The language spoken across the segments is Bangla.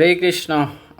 হরে কৃষ্ণ।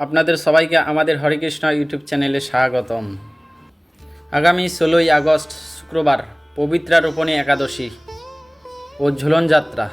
আপনাদের সবাইকে আমাদের হরে কৃষ্ণ ইউটিউব চ্যানেলে স্বাগতম। আগামী ষোলোই আগস্ট শুক্রবার, পবিত্রা রোপণী একাদশী ও ঝুলন যাত্রা।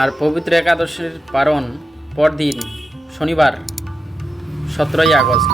আর পবিত্র একাদশীর পারণ পরদিন, শনিবার, সতেরোই আগস্ট।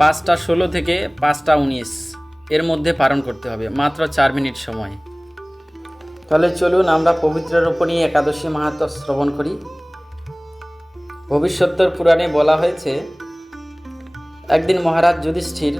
পাঁচটা ষোলো থেকে পাঁচটা উনিশ, এর মধ্যে পালন করতে হবে, মাত্র চার মিনিট সময়। তাহলে চলুন আমরা পবিত্র রূপণী একাদশী মাহাত্ম শ্রবণ করি। ভবিষ্যত্তর পুরাণে বলা হয়েছে, একদিন মহারাজ যুধিষ্ঠির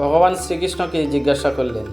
ভগবান শ্রীকৃষ্ণকে জিজ্ঞাসা করলেন,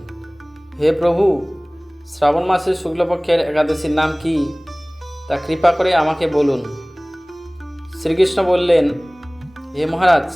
হে প্রভু, শ্রাবণ মাসের শুক্লপক্ষের একাদশীর নাম কি? তা কৃপা করে আমাকে বলুন। শ্রীকৃষ্ণ বললেন, হে মহারাজ,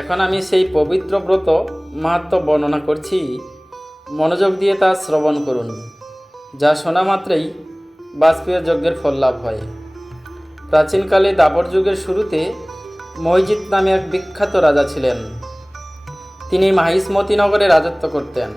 এখন আমি সেই পবিত্র ব্রত মাহাত্ম বর্ণনা করছি। মনোযোগ দিয়ে তা শ্রবণ করুন। যা শোনা মাত্রই বাষ্পীয় যজ্ঞের ফল লাভ হয়। প্রাচীনকালে দাপর যুগের শুরুতে মহিজিৎ নামে এক বিখ্যাত রাজা ছিলেন। তিনি মাহিসমতি নগরে রাজত্ব করতেন।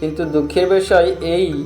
কিন্তু দুঃখের বিষয় এই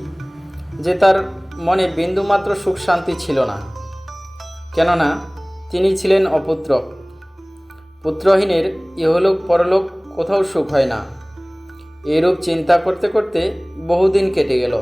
যে তার মনে বিন্দুমাত্র সুখ শান্তি ছিল না। কেননা তিনি ছিলেন অপুত্র। পুত্রহীনের ইহলোক পরলোক কোথাও সুখ হয় না। এরূপ চিন্তা করতে করতে বহুদিন কেটে গেল।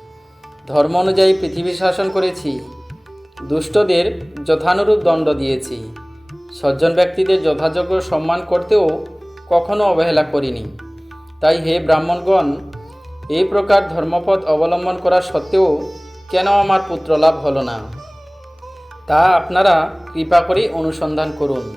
ধর্ম অনুযায়ী পৃথিবী শাসন করেছি। দুষ্টদের যথানুরূপ দণ্ড দিয়েছি। সজ্জন ব্যক্তিদের যথাযোগ্য সম্মান করতেও কখনো অবহেলা করিনি। তাই হে ব্রাহ্মণগণ এই প্রকার ধর্মপথ অবলম্বন করা সত্ত্বেও কেন আমার পুত্র লাভ হলো না? তা আপনারা কৃপা করে অনুসন্ধান করুন।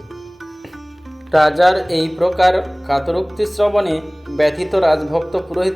রাজার এই প্রকার কাতরোক্তি শ্রবণে ব্যথিত রাজভক্ত পুরোহিত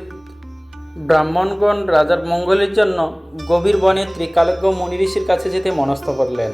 ব্রাহ্মণগণ রাজার মঙ্গলের জন্য গভীর বনে ত্রিকালজ্ঞ মুনি ঋষির কাছে যেতে মনস্থ করলেন।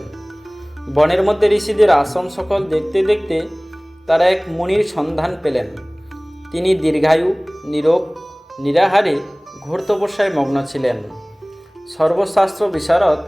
বনের মধ্যে ঋষিদের আশ্রম সকল দেখতে দেখতে তারা এক মুনির সন্ধান পেলেন। তিনি দীর্ঘায়ু নীরব নিরাহারে ঘোর তপস্যায় মগ্ন ছিলেন। সর্বশাস্ত্র বিশারদ,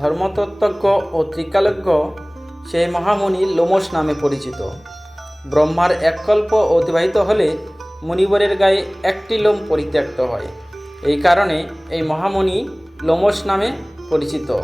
ধর্মতত্ত্বজ্ঞ ও ত্রিকালজ্ঞ সেই মহামুনি লোমস নামে পরিচিত। ব্রহ্মার এককল্প অতিবাহিত হলে মুনিবরের গায়ে একটি লোম পরিত্যক্ত হয়। এই কারণে এই মহামুনি লোমস নামে পরিচিত।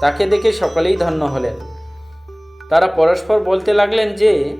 তাকে দেখে সকলেই ধন্য হলেন। তারা পরস্পর বলতে লাগলেন যে,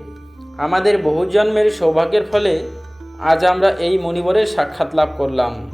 আমাদের বহু জন্মের সৌভাগ্যের ফলে আজ আমরা এই মণিবরের সাক্ষাৎ লাভ করলাম।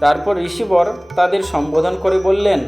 তারপর ঋষিবর তাদের সম্বোধন করে বললেন,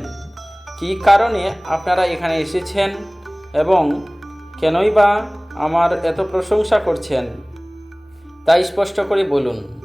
কী কারণে আপনারা এখানে এসেছেন এবং কেনই বা আমার এত প্রশংসা করছেন? তাই স্পষ্ট করে বলুন।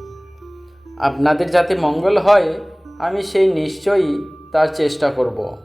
আপনাদের যাতে মঙ্গল হয়, আমি সেই নিশ্চয়ই তার চেষ্টা করব।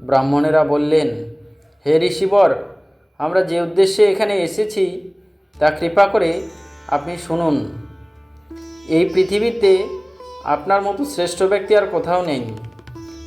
ব্রাহ্মণেরা বললেন, হে ঋষিবর, আমরা যে উদ্দেশ্যে এখানে এসেছি, তা কৃপা করে আপনি শুনুন। এই পৃথিবীতে আপনার মতো শ্রেষ্ঠ ব্যক্তি আর কোথাও নেই।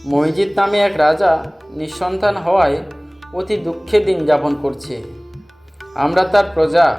মহিজিৎ নামে এক রাজা নিঃসন্তান হওয়ায় অতি দুঃখে দিন যাপন করছে। আমরা তার প্রজা,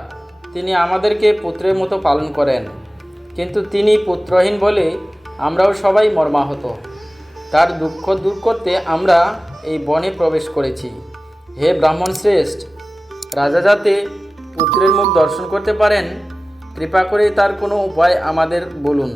তিনি আমাদেরকে পুত্রের মতো পালন করেন। কিন্তু তিনি পুত্রহীন বলে আমরাও সবাই মর্মাহত। তার দুঃখ দূর করতে আমরা এই বনে প্রবেশ করেছি। হে ব্রাহ্মণ শ্রেষ্ঠ, রাজা যাতে পুত্রের মুখ দর্শন করতে পারেন, কৃপা করে তার কোনো উপায় আমাদের বলুন।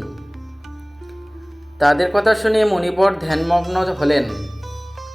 তাদের কথা শুনে মণিবর ধ্যানমগ্ন হলেন।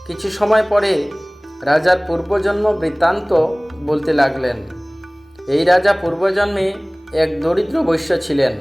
কিছু সময় পরে রাজার পূর্বজন্ম বৃত্তান্ত বলতে লাগলেন, এই রাজা পূর্বজন্মে এক দরিদ্র বৈশ্য ছিলেন।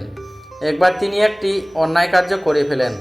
একবার তিনি একটি অন্যায় কার্য করে ফেলেন।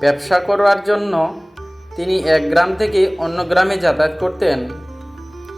ব্যবসা করার জন্য তিনি এক গ্রাম থেকে অন্য গ্রামে যাতায়াত করতেন।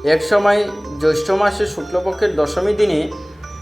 এক সময় জ্যৈষ্ঠ মাসের শুক্লপক্ষের দশমী দিনে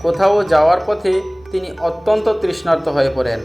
কোথাও যাওয়ার পথে তিনি অত্যন্ত তৃষ্ণার্ত হয়ে পড়েন।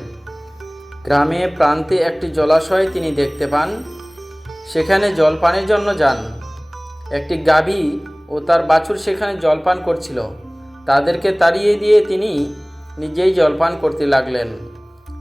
গ্রামে প্রান্তে একটি জলাশয় তিনি দেখতে পান। সেখানে জলপানের জন্য যান। একটি গাভী ও তার বাছুর সেখানে জলপান করছিল। তাদেরকে তাড়িয়ে দিয়ে তিনি নিজেই জলপান করতে লাগলেন।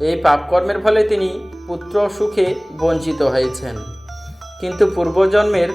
এই পাপকর্মের ফলে তিনি পুত্র সুখে বঞ্চিত হয়েছেন। কিন্তু পূর্বজন্মের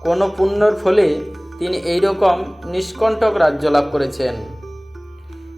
কোনো পুণ্যর ফলে তিনি এইরকম নিষ্কণ্টক রাজ্য লাভ করেছেন।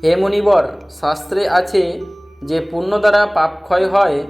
হে মুনিবর, শাস্ত্রে আছে যে পুণ্য দ্বারা পাপ ক্ষয় হয়,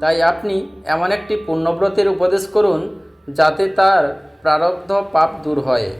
তাই আপনি এমন একটি পুণ্যব্রতের উপদেশ করুন যাতে তার প্রারব্ধ পাপ দূর হয়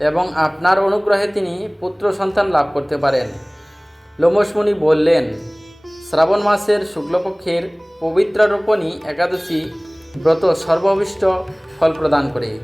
এবং আপনার অনুগ্রহে তিনি পুত্র সন্তান লাভ করতে পারেন। লোমসমুনি বললেন, শ্রাবণ মাসের শুক্লপক্ষের পবিত্র রোপণী একাদশী ব্রত সর্ববিষ্ট ফল প্রদান করে।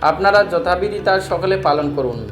আপনারা যথাবিধি তার সকলে পালন করুন।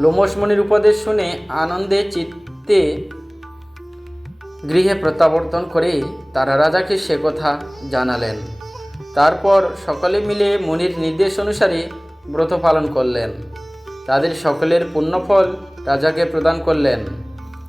লোমসমুনির উপদেশ শুনে আনন্দে চিত্তে গৃহে প্রত্যাবর্তন করে তারা রাজাকে সে কথা জানালেন। তারপর সকলে মিলে মুনির নির্দেশ অনুসারে ব্রত পালন করলেন। তাদের সকলের পুণ্যফল রাজাকে প্রদান করলেন।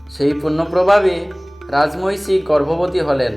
সেই পুণ্য প্রভাবে রাজমহিষী গর্ভবতী হলেন।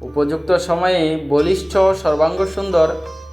উপযুক্ত সময়ে বলিষ্ঠ সর্বাঙ্গ সুন্দর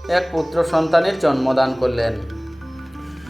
এক পুত্র সন্তানের জন্মদান করলেন।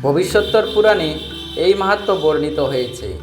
ভবিষ্যত্তর পুরাণে এই মাহাত্ম বর্ণিত হয়েছে।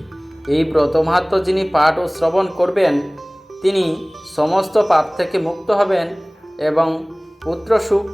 এই ব্রত মাহাত্ম যিনি পাঠ ও শ্রবণ করবেন, তিনি সমস্ত পাপ থেকে মুক্ত হবেন এবং পুত্র সুখ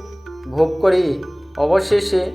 ভোগ করে অবশেষে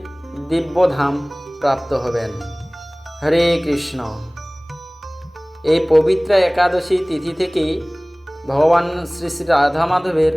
দিব্যধাম প্রাপ্ত হবেন। হরে কৃষ্ণ। এই পবিত্র একাদশী তিথি থেকেই ভগবান শ্রী শ্রী রাধা মাধবের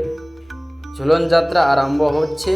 ঝুলন যাত্রা আরম্ভ হচ্ছে।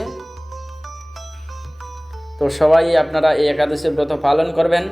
তো সবাই আপনারা এই একাদশী ব্রত পালন করবেন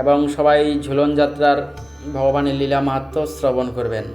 এবং সবাই ঝুলন যাত্রার ভগবানের লীলা মাহাত্ম শ্রবণ করবেন।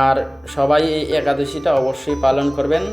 আর সবাই এই একাদশীটা অবশ্যই পালন করবেন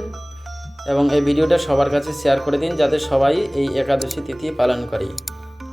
এবং এই ভিডিওটা সবার কাছে শেয়ার করে দিন যাতে সবাই এই একাদশী তিথি পালন করে।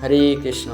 হরে কৃষ্ণ।